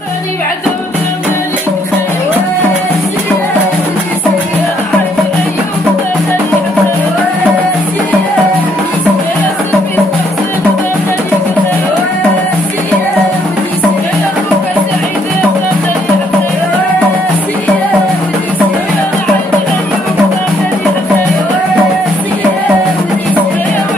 راني بعد